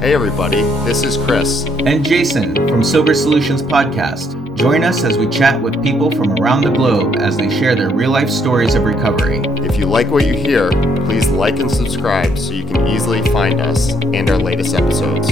Hey, everybody, this is Chris. And Jason from Sober Solutions Podcast. Join us as we chat with people from around the globe as they share their real life stories of recovery. If you like what you hear, please like and subscribe so you can easily find us and our latest episodes.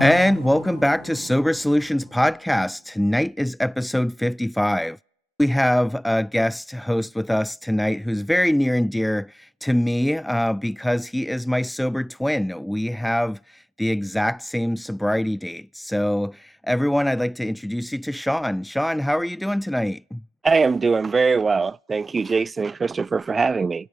And welcome back to Sober Solutions Podcast. Tonight is episode 55. We have a guest host with us tonight who's very near and dear to me uh, because he is my sober twin. We have the exact same sobriety date. So, everyone, I'd like to introduce you to Sean. Sean, how are you doing tonight? I am doing very well. Thank you, Jason and Christopher, for having me.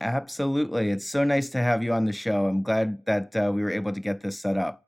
Absolutely. It's so nice to have you on the show. I'm glad that uh, we were able to get this set up.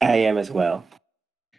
I am as well.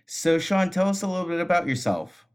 So, Sean, tell us a little bit about yourself.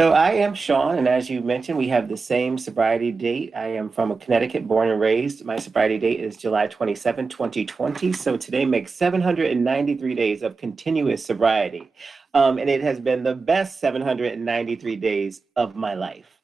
So I am Sean, and as you mentioned, we have the same sobriety date. I am from Connecticut, born and raised. My sobriety date is July 27, 2020. So today makes 793 days of continuous sobriety. Um, and it has been the best 793 days of my life.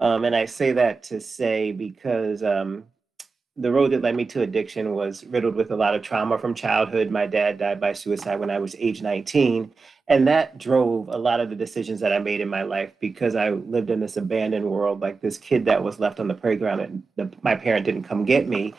Um, and I say that to say because um, the road that led me to addiction was riddled with a lot of trauma from childhood. My dad died by suicide when I was age 19. And that drove a lot of the decisions that I made in my life because I lived in this abandoned world, like this kid that was left on the playground and the, my parent didn't come get me.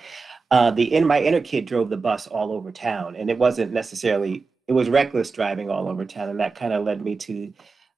Uh, the in my inner kid drove the bus all over town, and it wasn't necessarily it was reckless driving all over town, and that kind of led me to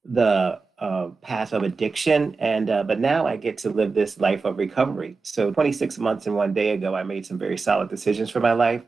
the uh, path of addiction. And uh, but now i get to live this life of recovery. So 26 months and one day ago i made some very solid decisions for my life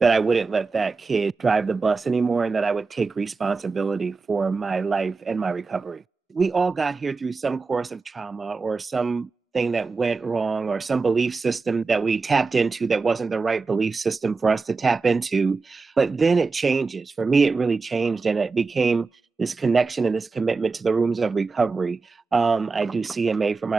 that i wouldn't let that kid drive the bus anymore and that i would take responsibility for my life and my recovery. We all got here through some course of trauma or some thing that went wrong or some belief system that we tapped into that wasn't the right belief system for us to tap into. But then it changes. For me it really changed and it became this connection and this commitment to the rooms of recovery. Um, I do CMA for my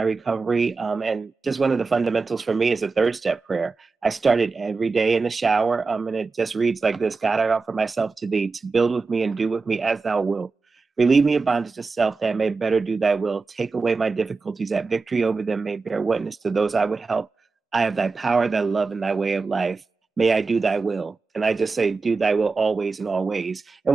recovery. Um, and just one of the fundamentals for me is a third step prayer. I started every day in the shower, um, and it just reads like this God, I offer myself to thee to build with me and do with me as thou wilt. Relieve me of bondage to self that I may better do thy will. Take away my difficulties that victory over them may bear witness to those I would help. I have thy power, thy love, and thy way of life may I do thy will. And I just say, do thy will always and always. And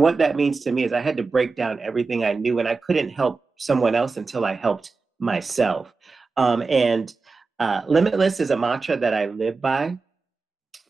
what that means to me is I had to break down everything I knew, and I couldn't help someone else until I helped myself. Um, and uh, limitless is a mantra that I live by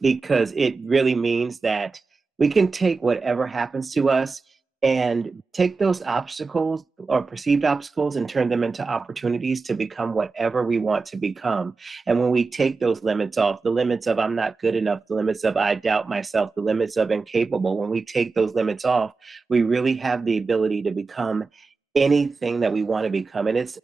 because it really means that we can take whatever happens to us and take those obstacles or perceived obstacles and turn them into opportunities to become whatever we want to become. And when we take those limits off, the limits of I'm not good enough, the limits of I doubt myself, the limits of incapable, when we take those limits off, we really have the ability to become anything that we want to become. And it's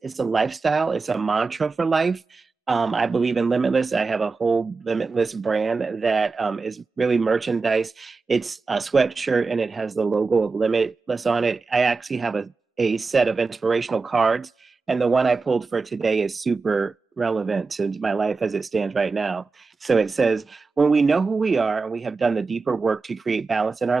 it's a lifestyle, it's a mantra for life um, I believe in Limitless. I have a whole Limitless brand that um, is really merchandise. It's a sweatshirt and it has the logo of Limitless on it. I actually have a, a set of inspirational cards, and the one I pulled for today is super relevant to my life as it stands right now. So it says, When we know who we are and we have done the deeper work to create balance in our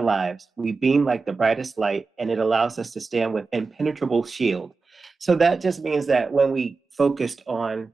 lives, we beam like the brightest light and it allows us to stand with impenetrable shield. So that just means that when we focused on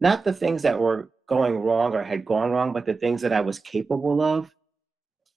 not the things that were going wrong or had gone wrong, but the things that I was capable of,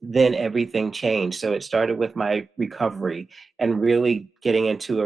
then everything changed. So it started with my recovery and really getting into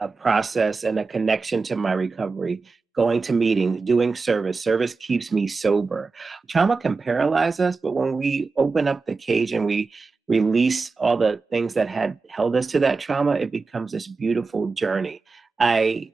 a, a process and a connection to my recovery, going to meetings, doing service. Service keeps me sober. Trauma can paralyze us, but when we open up the cage and we release all the things that had held us to that trauma, it becomes this beautiful journey. I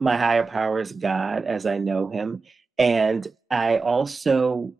my higher power is God as I know him. And I also,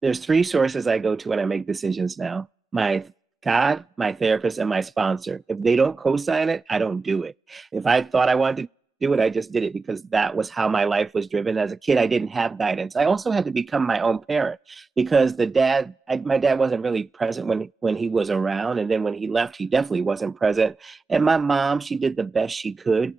there's three sources I go to when I make decisions now my God, my therapist, and my sponsor. If they don't co sign it, I don't do it. If I thought I wanted to do it, I just did it because that was how my life was driven. As a kid, I didn't have guidance. I also had to become my own parent because the dad, I, my dad wasn't really present when when he was around, and then when he left, he definitely wasn't present. And my mom, she did the best she could,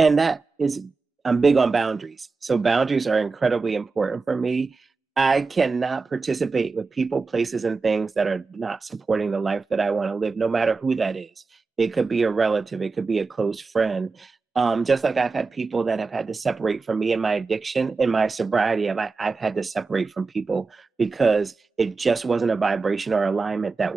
and that is i'm big on boundaries. So boundaries are incredibly important for me. I cannot participate with people places and things that are not supporting the life that i want to live no matter who that is. It could be a relative it could be a close friend. Um, just like I've had people that have had to separate from me in my addiction, in my sobriety, I've, I've had to separate from people because it just wasn't a vibration or alignment that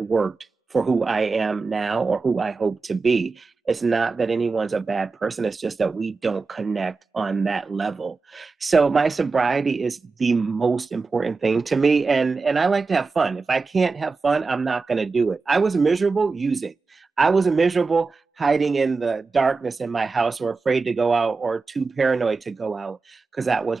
worked for who I am now or who I hope to be. It's not that anyone's a bad person, it's just that we don't connect on that level. So my sobriety is the most important thing to me and and I like to have fun. If I can't have fun, I'm not going to do it. I was miserable using. I was miserable hiding in the darkness in my house or afraid to go out or too paranoid to go out because that was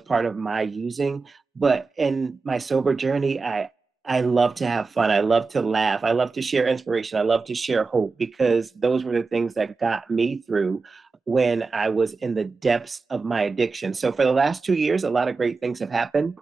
part of my using. But in my sober journey, I I love to have fun. I love to laugh. I love to share inspiration. I love to share hope because those were the things that got me through when I was in the depths of my addiction. So, for the last two years, a lot of great things have happened.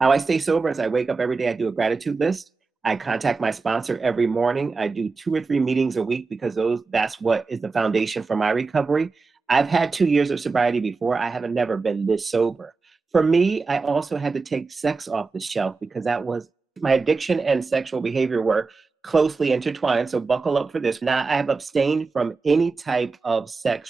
How I stay sober is I wake up every day, I do a gratitude list. I contact my sponsor every morning. I do two or three meetings a week because those that's what is the foundation for my recovery. I've had two years of sobriety before. I haven't never been this sober. For me, I also had to take sex off the shelf because that was my addiction and sexual behavior were closely intertwined. So buckle up for this. Now I have abstained from any type of sex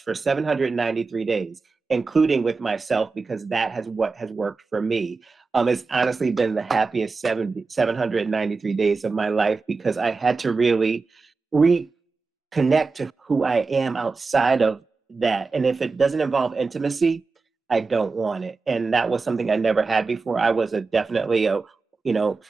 for 793 days, including with myself, because that has what has worked for me. Um, it's honestly been the happiest 70, 793 days of my life because I had to really reconnect to who I am outside of that. And if it doesn't involve intimacy, I don't want it. And that was something I never had before. I was a definitely a, you know,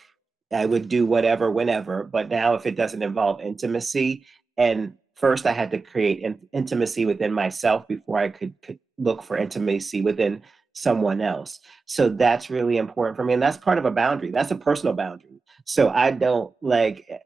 I would do whatever, whenever. But now, if it doesn't involve intimacy, and first I had to create in, intimacy within myself before I could, could look for intimacy within someone else. So that's really important for me. And that's part of a boundary. That's a personal boundary. So I don't like eh,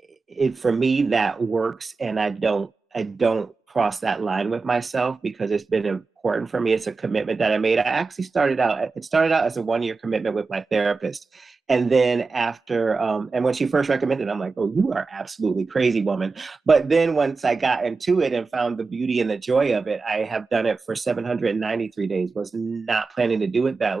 it for me that works and I don't I don't cross that line with myself because it's been important for me. It's a commitment that I made. I actually started out, it started out as a one year commitment with my therapist. And then after, um, and when she first recommended, I'm like, oh, you are absolutely crazy, woman. But then once I got into it and found the beauty and the joy of it, I have done it for 793 days. Was not planning to do it that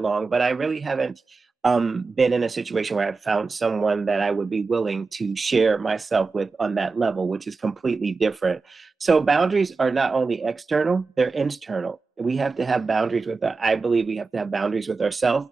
long, but I really haven't um, been in a situation where I've found someone that I would be willing to share myself with on that level, which is completely different. So boundaries are not only external, they're internal. We have to have boundaries with that. I believe we have to have boundaries with ourselves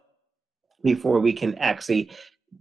before we can actually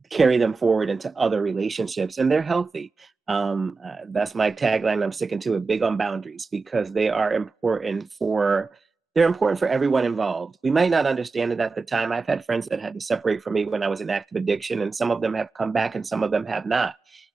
carry them forward into other relationships and they're healthy. Um, uh, that's my tagline. I'm sticking to it big on boundaries because they are important for they're important for everyone involved. We might not understand it at the time. I've had friends that had to separate from me when I was in active addiction, and some of them have come back and some of them have not.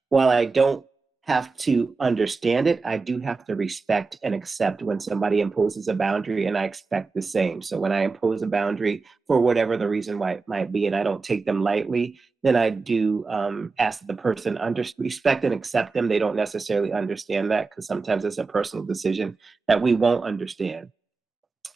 While I don't have to understand it, I do have to respect and accept when somebody imposes a boundary, and I expect the same. So when I impose a boundary for whatever the reason why it might be, and I don't take them lightly, then I do um, ask the person under respect and accept them. They don't necessarily understand that because sometimes it's a personal decision that we won't understand.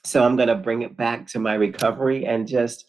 So I'm going to bring it back to my recovery and just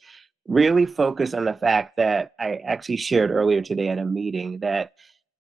really focus on the fact that I actually shared earlier today at a meeting that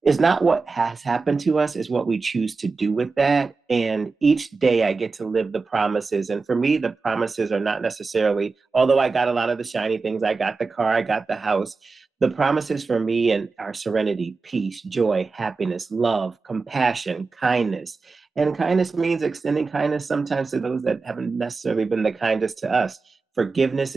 is not what has happened to us is what we choose to do with that. And each day i get to live the promises. And for me the promises are not necessarily although i got a lot of the shiny things i got the car i got the house the promises for me and our serenity peace joy happiness love compassion kindness and kindness means extending kindness sometimes to those that haven't necessarily been the kindest to us. Forgiveness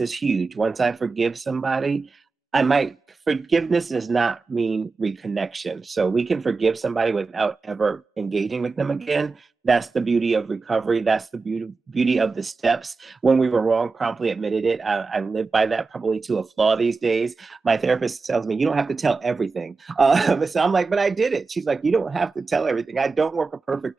is huge. Once I forgive somebody, I might forgiveness does not mean reconnection. So we can forgive somebody without ever engaging with them again. That's the beauty of recovery. That's the beauty beauty of the steps. When we were wrong, promptly admitted it. I, I live by that probably to a flaw these days. My therapist tells me you don't have to tell everything. Uh, so I'm like, but I did it. She's like, you don't have to tell everything. I don't work a perfect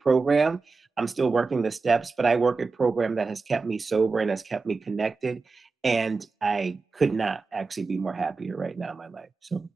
program. I'm still working the steps, but I work a program that has kept me sober and has kept me connected and I could not actually be more happier right now in my life. So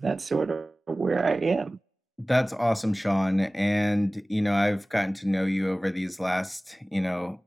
that's sort of where I am. That's awesome, Sean. And, you know, I've gotten to know you over these last, you know,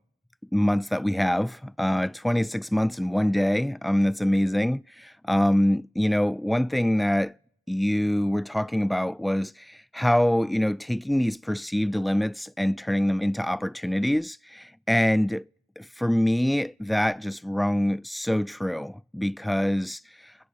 months that we have. Uh, 26 months in one day. Um, that's amazing. Um, you know, one thing that you were talking about was how, you know, taking these perceived limits and turning them into opportunities. And for me, that just rung so true because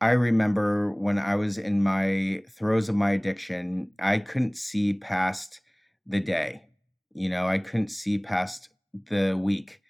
I remember when I was in my throes of my addiction, I couldn't see past the day. You know, I couldn't see past the week.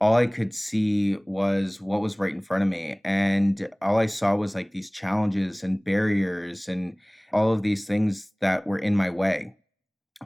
all I could see was what was right in front of me. And all I saw was like these challenges and barriers and all of these things that were in my way.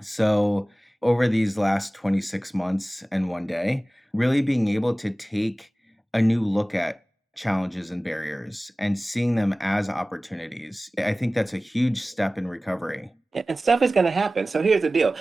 So, over these last 26 months and one day, really being able to take a new look at challenges and barriers and seeing them as opportunities, I think that's a huge step in recovery. And stuff is going to happen. So here's the deal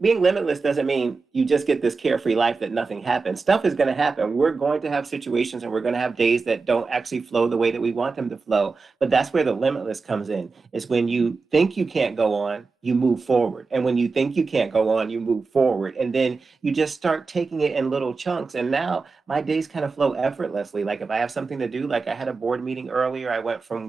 being limitless doesn't mean you just get this carefree life that nothing happens. Stuff is going to happen. We're going to have situations and we're going to have days that don't actually flow the way that we want them to flow. But that's where the limitless comes in, is when you think you can't go on, you move forward. And when you think you can't go on, you move forward. And then you just start taking it in little chunks. And now my days kind of flow effortlessly. Like if I have something to do, like I had a board meeting earlier, I went from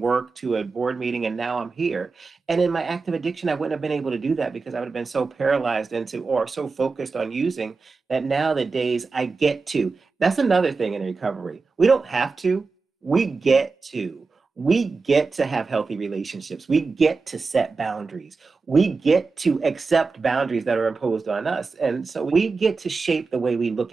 work to a board meeting and now I'm here. And in my active addiction, I wouldn't have been able to do that because I would have been so paralyzed into or so focused on using that now the days I get to. That's another thing in recovery. We don't have to, we get to we get to have healthy relationships. We get to set boundaries. We get to accept boundaries that are imposed on us. And so we get to shape the way we look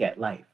at life.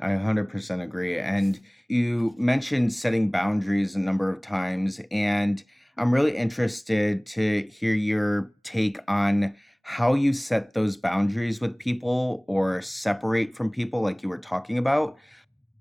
I 100% agree. And you mentioned setting boundaries a number of times. And I'm really interested to hear your take on how you set those boundaries with people or separate from people, like you were talking about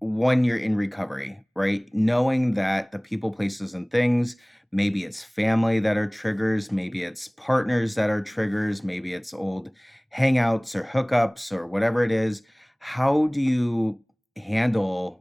when you're in recovery, right? Knowing that the people, places, and things, maybe it's family that are triggers, maybe it's partners that are triggers, maybe it's old hangouts or hookups or whatever it is. How do you handle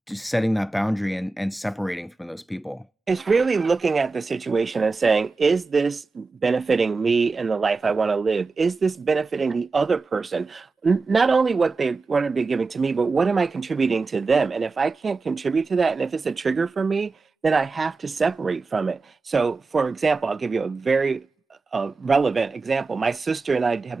just setting that boundary and, and separating from those people? It's really looking at the situation and saying, is this benefiting me and the life I want to live? Is this benefiting the other person? Not only what they what to be giving to me, but what am I contributing to them? And if I can't contribute to that, and if it's a trigger for me, then I have to separate from it. So, for example, I'll give you a very uh, relevant example. My sister and I have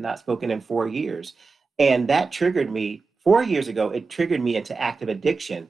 not spoken in four years, and that triggered me. Four years ago, it triggered me into active addiction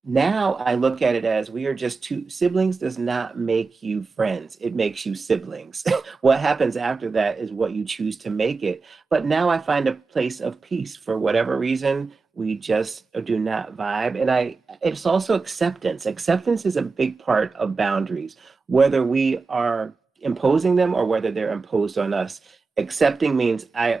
now I look at it as we are just two siblings does not make you friends. It makes you siblings. what happens after that is what you choose to make it. But now I find a place of peace for whatever reason we just do not vibe and I it's also acceptance. Acceptance is a big part of boundaries, whether we are imposing them or whether they're imposed on us. Accepting means I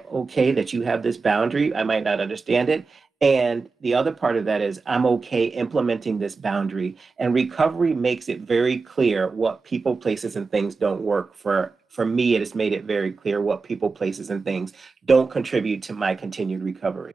okay that you have this boundary. I might not understand it and the other part of that is I'm okay implementing this boundary. And recovery makes it very clear what people, places, and things don't work for. For me, it has made it very clear what people, places, and things don't contribute to my continued recovery.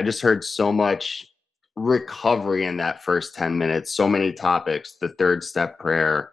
I just heard so much recovery in that first 10 minutes, so many topics, the third step prayer,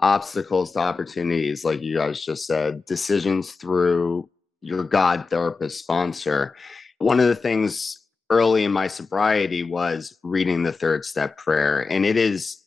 obstacles to opportunities, like you guys just said, decisions through your God therapist sponsor. One of the things early in my sobriety was reading the third step prayer and it is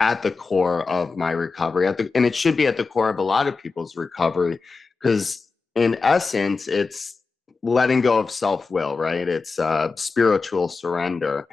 at the core of my recovery the and it should be at the core of a lot of people's recovery because in essence it's letting go of self-will right? It's uh, spiritual surrender.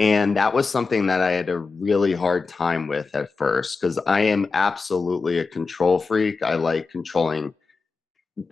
And that was something that i had a really hard time with at first because i am absolutely a control freak. I like controlling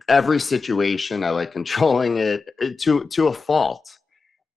every situation. I like controlling it uh, to to a fault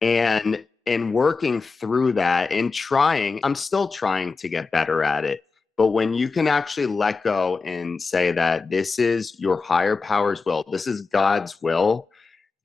and and working through that and trying i'm still trying to get better at it. But when you can actually let go and say that this is your higher power's will this is god's will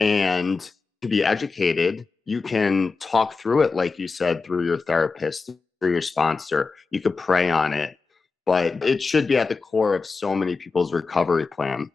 and to be educated you can talk through it like you said through your therapist through your sponsor. You could pray on it. But it should be at the core of so many people's recovery plan.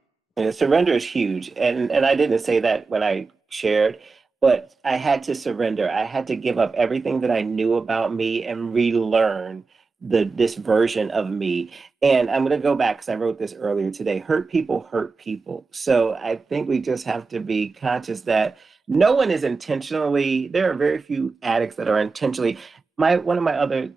Surrender is huge. And and i didn't say that when i shared but I had to surrender. I had to give up everything that I knew about me and relearn the this version of me. And I'm going to go back because I wrote this earlier today. Hurt people hurt people. So I think we just have to be conscious that no one is intentionally. There are very few addicts that are intentionally. My one of my other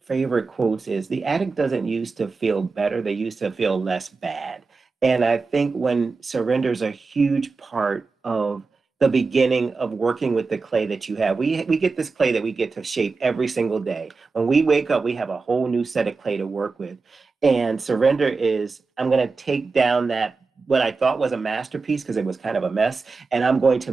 favorite quotes is the addict doesn't use to feel better; they use to feel less bad. And I think when surrender is a huge part of the beginning of working with the clay that you have. We we get this clay that we get to shape every single day. When we wake up, we have a whole new set of clay to work with. And surrender is I'm going to take down that what I thought was a masterpiece because it was kind of a mess and I'm going to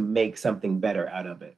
make something better out of it.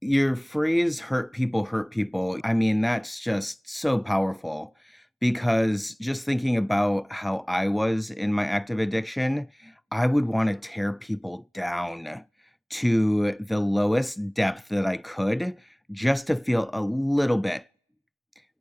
your phrase hurt people hurt people i mean that's just so powerful because just thinking about how i was in my active addiction i would want to tear people down to the lowest depth that i could just to feel a little bit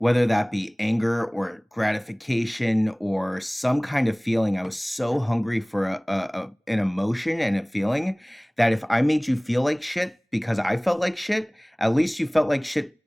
whether that be anger or gratification or some kind of feeling. I was so hungry for a, a, a- an emotion and a feeling that if I made you feel like shit because I felt like shit, at least you felt like shit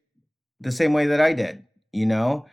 the same way that I did, you know?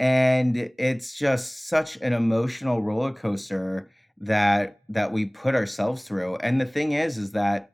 And it's just such an emotional roller coaster that that we put ourselves through. And the thing is is that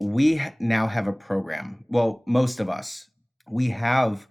we now have a program. Well, most of us. We have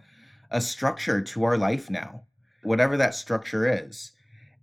a structure to our life now, whatever that structure is.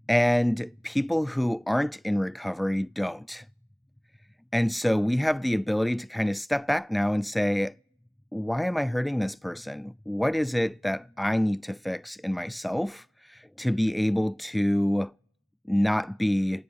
And people who aren't in recovery don't. And so we have the ability to kind of step back now and say, why am I hurting this person? What is it that I need to fix in myself to be able to not be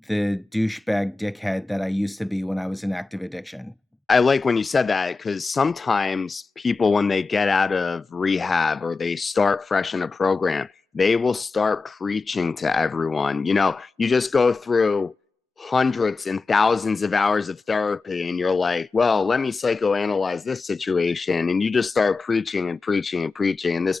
the douchebag dickhead that I used to be when I was in active addiction? I like when you said that because sometimes people, when they get out of rehab or they start fresh in a program, they will start preaching to everyone. You know, you just go through hundreds and thousands of hours of therapy and you're like, well, let me psychoanalyze this situation. And you just start preaching and preaching and preaching. And this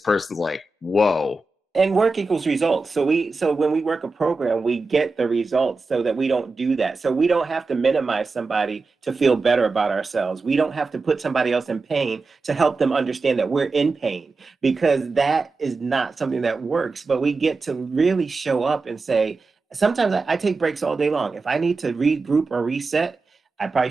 person's like, whoa, and work equals results. So we so when we work a program we get the results so that we don't do that. So we don't have to minimize somebody to feel better about ourselves. We don't have to put somebody else in pain to help them understand that we're in pain because that is not something that works. But we get to really show up and say sometimes i, I take breaks all day long. If i need to regroup or reset I probably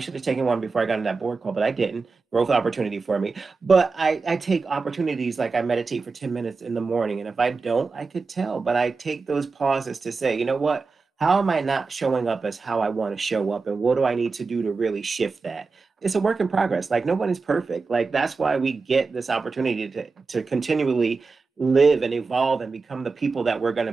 should have taken one before I got on that board call, but I didn't. Growth opportunity for me. But I, I take opportunities like I meditate for 10 minutes in the morning. And if I don't, I could tell. But I take those pauses to say, you know what? How am I not showing up as how I want to show up? And what do I need to do to really shift that? It's a work in progress. Like no one is perfect. Like that's why we get this opportunity to, to continually live and evolve and become the people that we're going to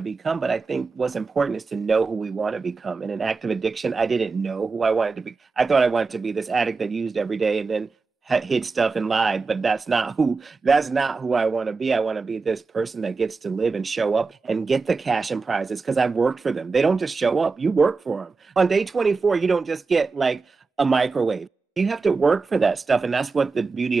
become. But I think what's important is to know who we want to become. In an active addiction, I didn't know who I wanted to be. I thought I wanted to be this addict that used every day and then hid stuff and lied but that's not who that's not who i want to be i want to be this person that gets to live and show up and get the cash and prizes because i've worked for them they don't just show up you work for them on day 24 you don't just get like a microwave you have to work for that stuff and that's what the beauty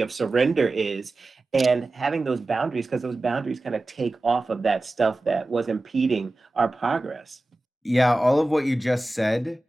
of surrender is and having those boundaries because those boundaries kind of take off of that stuff that was impeding our progress Yeah, all of what you just said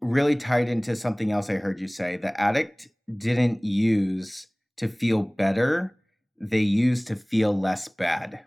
really tied into something else I heard you say. The addict didn't use to feel better, they used to feel less bad.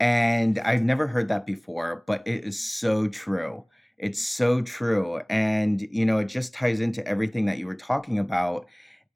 And I've never heard that before, but it is so true. It's so true. And, you know, it just ties into everything that you were talking about.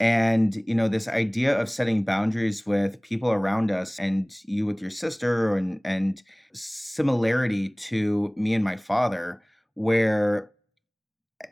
And, you know, this idea of setting boundaries with people around us and you with your sister and and similarity to me and my father, where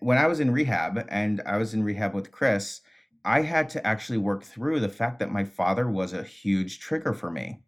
when I was in rehab and I was in rehab with Chris, I had to actually work through the fact that my father was a huge trigger for me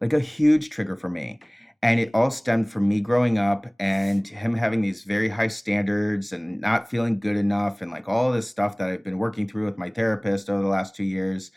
like a huge trigger for me. And it all stemmed from me growing up and him having these very high standards and not feeling good enough and like all this stuff that I've been working through with my therapist over the last two years.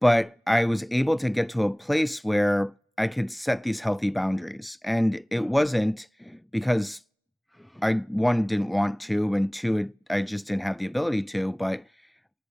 But I was able to get to a place where I could set these healthy boundaries. And it wasn't because I, one, didn't want to, and two, it, I just didn't have the ability to, but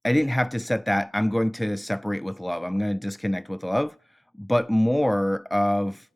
I didn't have to set that. I'm going to separate with love. I'm going to disconnect with love, but more of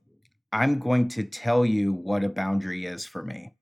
I'm going to tell you what a boundary is for me.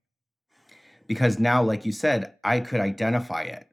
Because now, like you said, I could identify it.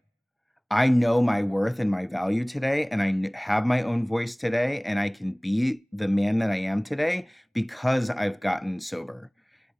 I know my worth and my value today, and I have my own voice today, and I can be the man that I am today because I've gotten sober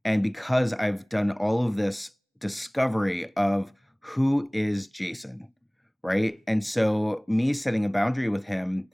and because I've done all of this discovery of who is Jason, right? And so, me setting a boundary with him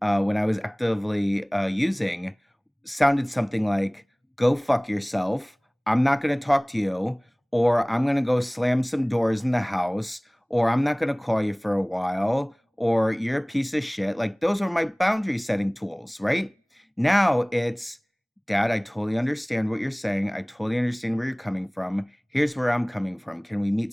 uh, when I was actively uh, using sounded something like, go fuck yourself. I'm not going to talk to you, or I'm going to go slam some doors in the house, or I'm not going to call you for a while, or you're a piece of shit. Like, those are my boundary setting tools, right? Now it's, Dad, I totally understand what you're saying. I totally understand where you're coming from. Here's where I'm coming from. Can we meet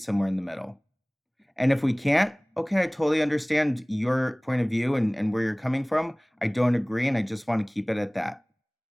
somewhere in the middle? And if we can't, okay, I totally understand your point of view and, and where you're coming from. I don't agree, and I just want to keep it at that.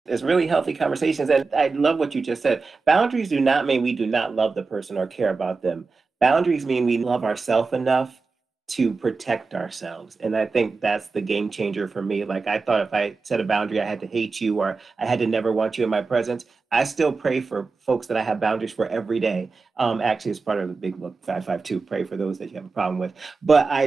It's really healthy conversations. And I love what you just said. Boundaries do not mean we do not love the person or care about them. Boundaries mean we love ourselves enough to protect ourselves. And I think that's the game changer for me. Like I thought if I set a boundary, I had to hate you or I had to never want you in my presence. I still pray for folks that I have boundaries for every day. Um, actually, it's part of the big book 552, pray for those that you have a problem with. But I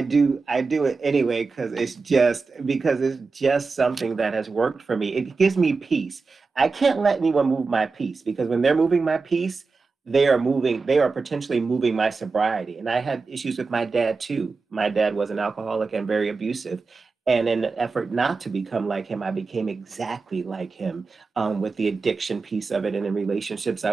do, I do it anyway because it's just because it's just something that has worked for me. It gives me peace. I can't let anyone move my peace because when they're moving my peace, they are moving, they are potentially moving my sobriety. And I had issues with my dad too. My dad was an alcoholic and very abusive. And in an effort not to become like him, I became exactly like him um, with the addiction piece of it. And in relationships, I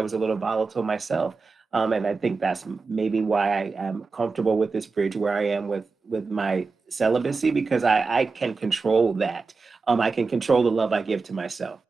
was a little volatile myself. Um, and I think that's maybe why I am comfortable with this bridge where I am with with my celibacy because I, I can control that. Um, I can control the love I give to myself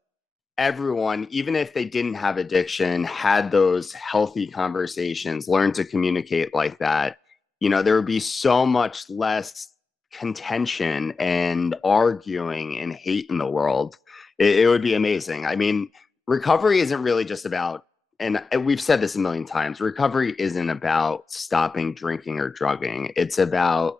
everyone, even if they didn't have addiction, had those healthy conversations, learned to communicate like that, you know, there would be so much less contention and arguing and hate in the world. It, it would be amazing. I mean, recovery isn't really just about, and we've said this a million times recovery isn't about stopping drinking or drugging, it's about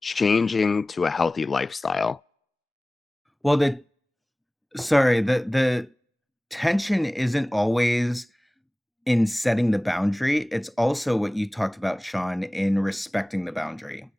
changing to a healthy lifestyle. Well, the sorry, the the tension isn't always in setting the boundary. It's also what you talked about, Sean, in respecting the boundary,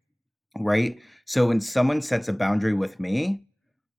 right? So when someone sets a boundary with me,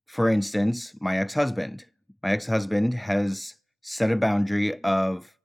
for instance, my ex husband, my ex husband has set a boundary of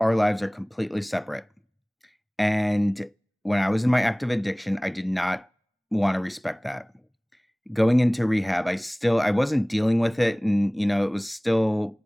our lives are completely separate. And when I was in my active addiction, I did not want to respect that. Going into rehab, I still I wasn't dealing with it and you know, it was still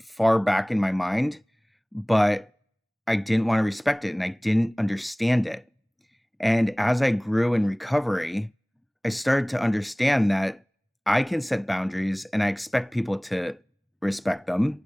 far back in my mind, but I didn't want to respect it and I didn't understand it. And as I grew in recovery, I started to understand that I can set boundaries and I expect people to respect them,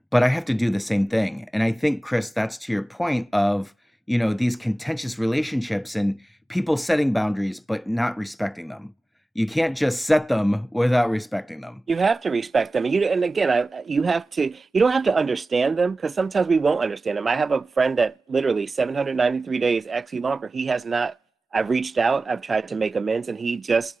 but I have to do the same thing. And I think, Chris, that's to your point of, you know, these contentious relationships and people setting boundaries, but not respecting them you can't just set them without respecting them. You have to respect them. And you and again, I, you have to you don't have to understand them because sometimes we won't understand them. I have a friend that literally 793 days, actually longer, he has not I've reached out, I've tried to make amends, and he just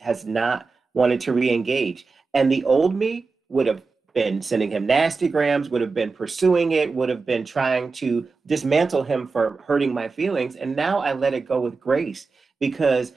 has not wanted to re-engage. And the old me would have been sending him nasty grams, would have been pursuing it, would have been trying to dismantle him for hurting my feelings. And now I let it go with grace because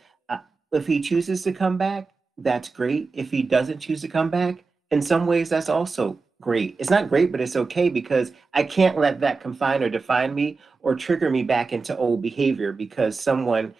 if he chooses to come back, that's great. If he doesn't choose to come back, in some ways, that's also great. It's not great, but it's okay because I can't let that confine or define me or trigger me back into old behavior because someone,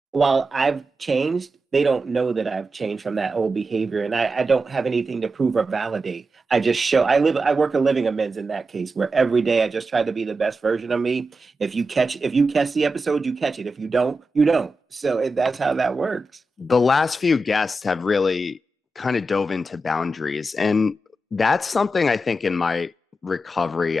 while I've changed, they don't know that I've changed from that old behavior. And I, I don't have anything to prove or validate. I just show I live I work a living amends in that case where every day I just try to be the best version of me. If you catch if you catch the episode, you catch it. If you don't, you don't. So that's how that works. The last few guests have really kind of dove into boundaries and that's something I think in my recovery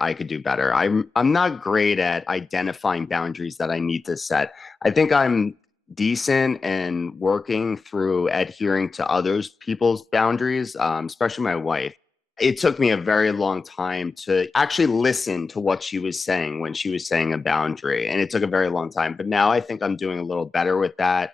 I could do better. I'm I'm not great at identifying boundaries that I need to set. I think I'm decent and working through adhering to others people's boundaries, um, especially my wife it took me a very long time to actually listen to what she was saying when she was saying a boundary. And it took a very long time. But now I think I'm doing a little better with that.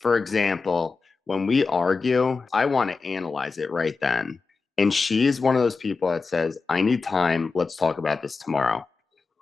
For example, when we argue, I want to analyze it right then. And she's one of those people that says, I need time. Let's talk about this tomorrow.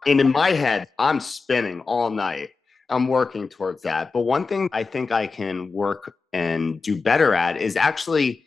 And in my head, I'm spinning all night. I'm working towards that. But one thing I think I can work and do better at is actually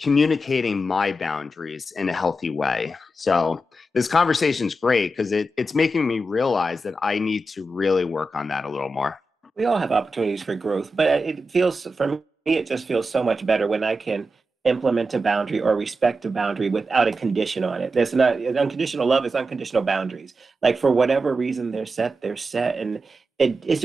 communicating my boundaries in a healthy way. So this conversation is great because it, it's making me realize that I need to really work on that a little more. We all have opportunities for growth, but it feels for me, it just feels so much better when I can implement a boundary or respect a boundary without a condition on it. There's not unconditional love is unconditional boundaries. Like for whatever reason they're set, they're set. And it, it's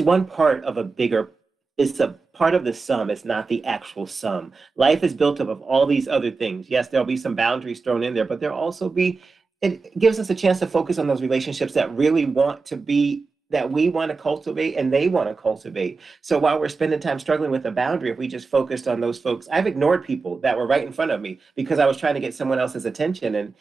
one part of a bigger it's a part of the sum it's not the actual sum life is built up of all these other things yes there'll be some boundaries thrown in there but there'll also be it gives us a chance to focus on those relationships that really want to be that we want to cultivate and they want to cultivate. So while we're spending time struggling with a boundary, if we just focused on those folks, I've ignored people that were right in front of me because I was trying to get someone else's attention. And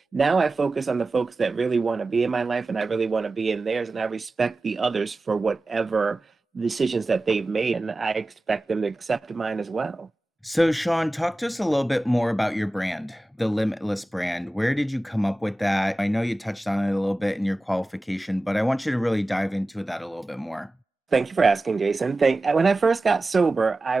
now I focus on the folks that really want to be in my life and I really want to be in theirs. And I respect the others for whatever decisions that they've made. And I expect them to accept mine as well. So, Sean, talk to us a little bit more about your brand, the Limitless brand. Where did you come up with that? I know you touched on it a little bit in your qualification, but I want you to really dive into that a little bit more. Thank you for asking, Jason. Thank, when I first got sober, I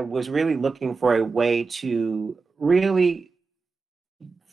was really looking for a way to really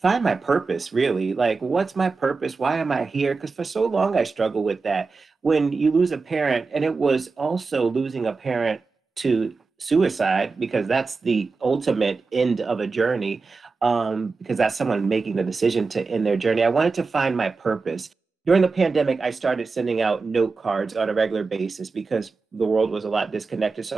find my purpose, really. Like, what's my purpose? Why am I here? Because for so long, I struggled with that. When you lose a parent, and it was also losing a parent to suicide because that's the ultimate end of a journey um, because that's someone making the decision to end their journey. I wanted to find my purpose. During the pandemic, I started sending out note cards on a regular basis because the world was a lot disconnected. So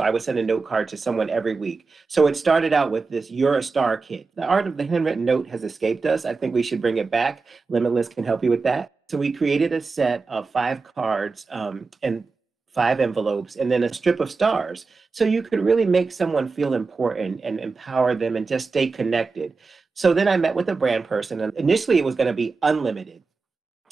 I would send a note card to someone every week. So it started out with this You're a Star kit. The art of the handwritten note has escaped us. I think we should bring it back. Limitless can help you with that. So we created a set of five cards um, and five envelopes, and then a strip of stars. So you could really make someone feel important and empower them and just stay connected. So then I met with a brand person, and initially it was going to be unlimited.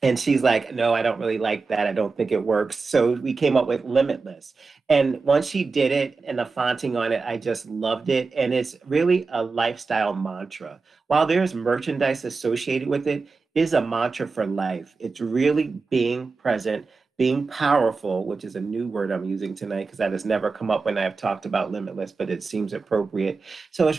And she's like, no, I don't really like that. I don't think it works. So we came up with Limitless. And once she did it and the fonting on it, I just loved it. And it's really a lifestyle mantra. While there's merchandise associated with it, is a mantra for life. It's really being present being powerful, which is a new word I'm using tonight because that has never come up when I've talked about limitless, but it seems appropriate. So it's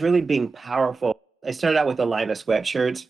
really being powerful. I started out with a line of sweatshirts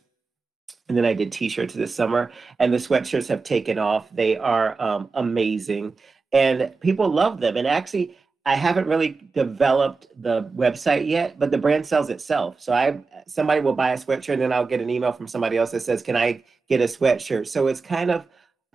and then I did t-shirts this summer and the sweatshirts have taken off. They are um, amazing and people love them. And actually, I haven't really developed the website yet, but the brand sells itself. So I somebody will buy a sweatshirt and then I'll get an email from somebody else that says, "Can I get a sweatshirt?" So it's kind of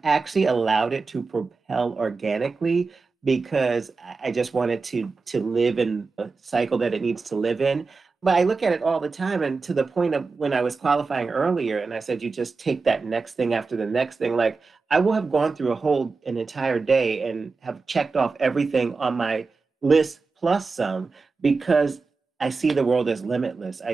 actually allowed it to propel organically because I just wanted to to live in a cycle that it needs to live in. But I look at it all the time, and to the point of when I was qualifying earlier, and I said you just take that next thing after the next thing. Like I will have gone through a whole an entire day and have checked off everything on my list plus some because I see the world as limitless. I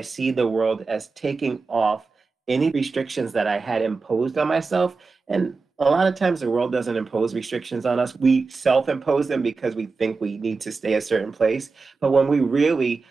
see the world as taking off any restrictions that I had imposed on myself. And a lot of times the world doesn't impose restrictions on us. We self impose them because we think we need to stay a certain place. But when we really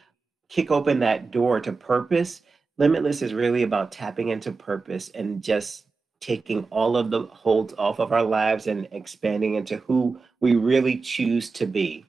kick open that door to purpose, Limitless is really about tapping into purpose and just taking all of the holds off of our lives and expanding into who we really choose to be.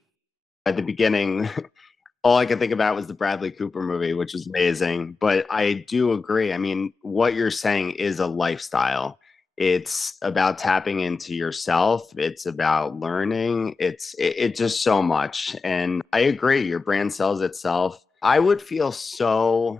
At the beginning, all I could think about was the Bradley Cooper movie, which is amazing. But I do agree. I mean, what you're saying is a lifestyle it's about tapping into yourself it's about learning it's it, it, just so much and i agree your brand sells itself i would feel so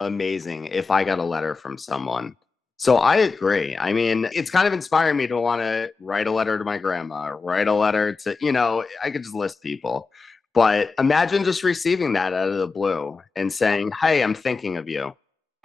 amazing if i got a letter from someone. So i agree. I mean it's kind of inspiring me to want to write a letter to my grandma write a letter to you know i could just list people. But imagine just receiving that out of the blue and saying hey i'm thinking of you.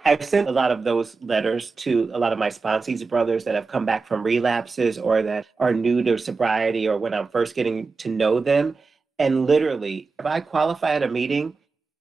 I've sent a lot of those letters to a lot of my sponsees brothers that have come back from relapses or that are new to sobriety or when I'm first getting to know them. And literally, if I qualify at a meeting,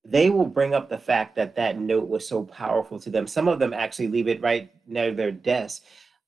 they will bring up the fact that that note was so powerful to them. Some of them actually leave it right near their desk.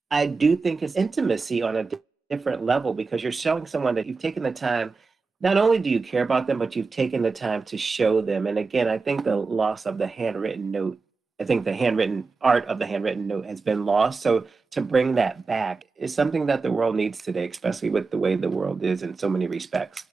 I do think it's intimacy on a different level because you're showing someone that you've taken the time. Not only do you care about them, but you've taken the time to show them. And again, I think the loss of the handwritten note I think the handwritten art of the handwritten note has been lost. So to bring that back is something that the world needs today, especially with the way the world is in so many respects.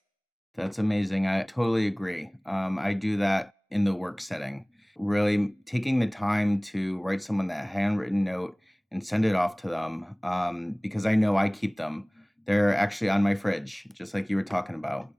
That's amazing. I totally agree. Um, I do that in the work setting. Really taking the time to write someone that handwritten note and send it off to them um, because I know I keep them. They're actually on my fridge, just like you were talking about.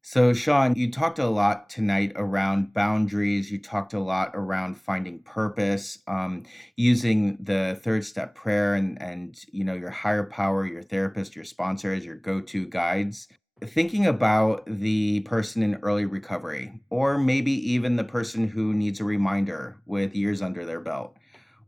So, Sean, you talked a lot tonight around boundaries. You talked a lot around finding purpose, um, using the third step prayer and, and, you know, your higher power, your therapist, your sponsor as your go-to guides. Thinking about the person in early recovery, or maybe even the person who needs a reminder with years under their belt.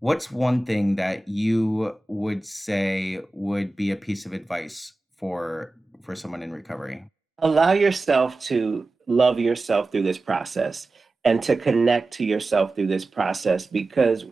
What's one thing that you would say would be a piece of advice for for someone in recovery? Allow yourself to love yourself through this process and to connect to yourself through this process because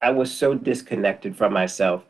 I was so disconnected from myself.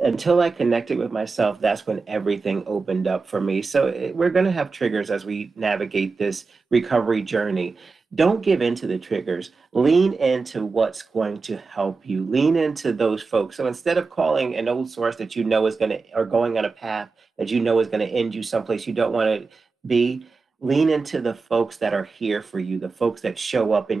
Until I connected with myself, that's when everything opened up for me. So it, we're going to have triggers as we navigate this recovery journey. Don't give in to the triggers. Lean into what's going to help you. Lean into those folks. So instead of calling an old source that you know is going to, or going on a path that you know is going to end you someplace you don't want to be, lean into the folks that are here for you, the folks that show up in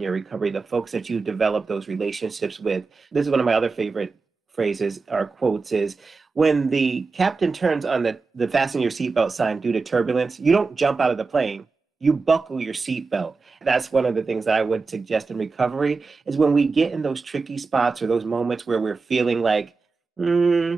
your recovery, the folks that you develop those relationships with. This is one of my other favorite phrases or quotes is when the captain turns on the, the fasten your seatbelt sign due to turbulence, you don't jump out of the plane. You buckle your seatbelt. That's one of the things that I would suggest in recovery is when we get in those tricky spots or those moments where we're feeling like, hmm,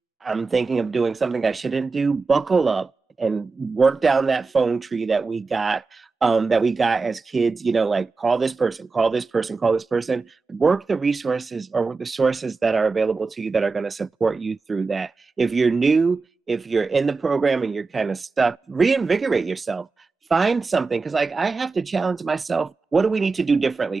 I'm thinking of doing something I shouldn't do, buckle up and work down that phone tree that we got um, that we got as kids you know like call this person call this person call this person. Work the resources or the sources that are available to you that are going to support you through that. If you're new if you're in the program and you're kind of stuck reinvigorate yourself. Find something because like i have to challenge myself what do we need to do differently?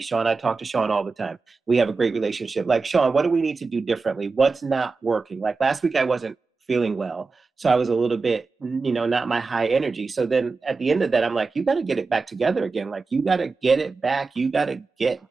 Sean i talk to sean all the time. We have a great relationship. Like sean what do we need to do differently? What's not working? Like last week i wasn't feeling well. So I was a little bit, you know, not my high energy. So then at the end of that, I'm like, you got to get it back together again. Like you got to get it back. You got to get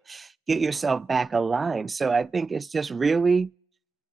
get yourself back aligned. So I think it's just really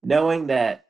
knowing that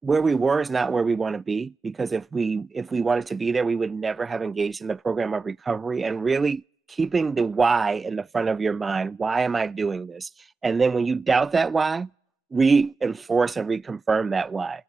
where we were is not where we want to be because if we if we wanted to be there we would never have engaged in the program of recovery and really keeping the why in the front of your mind why am i doing this and then when you doubt that why reinforce and reconfirm that why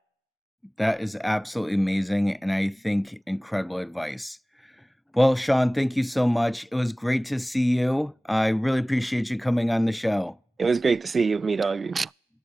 that is absolutely amazing and I think incredible advice. Well, Sean, thank you so much. It was great to see you. I really appreciate you coming on the show. It was great to see you, meet all of you.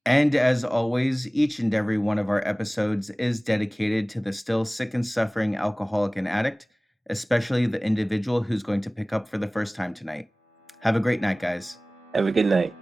And as always, each and every one of our episodes is dedicated to the still sick and suffering alcoholic and addict, especially the individual who's going to pick up for the first time tonight. Have a great night, guys. Have a good night.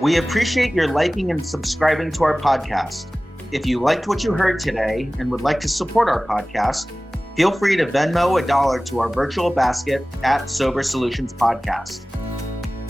We appreciate your liking and subscribing to our podcast. If you liked what you heard today and would like to support our podcast, feel free to Venmo a dollar to our virtual basket at Sober Solutions Podcast.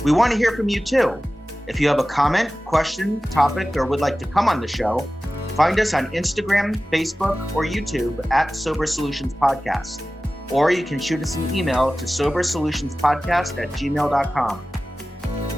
We want to hear from you too. If you have a comment, question, topic, or would like to come on the show, find us on Instagram, Facebook, or YouTube at Sober Solutions Podcast. Or you can shoot us an email to sobersolutionspodcast at gmail.com.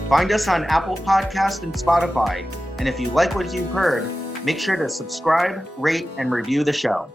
Find us on Apple Podcast and Spotify. And if you like what you've heard, Make sure to subscribe, rate, and review the show.